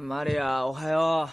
マリアおはよ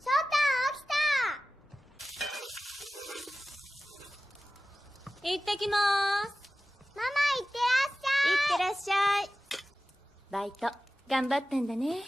翔太起きた。行ってきまーす。ママいってらっしゃい。いってらっしゃい。バイト頑張ってんだね。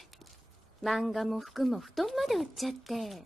漫画も服も布団まで売っちゃって。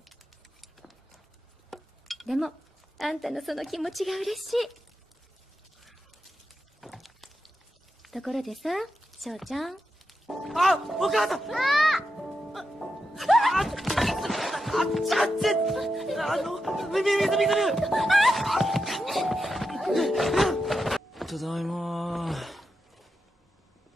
でもあんたのその気持ちが嬉しい。ところでさ翔ちゃん。うあお母さんあああっちゃってあのみみ水水ただいま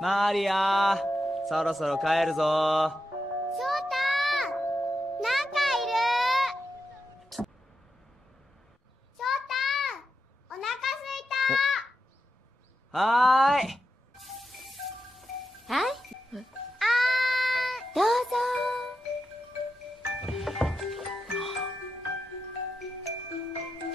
マリアそろそろ帰るぞ。翔太なんかいる？翔太お腹すいたはーい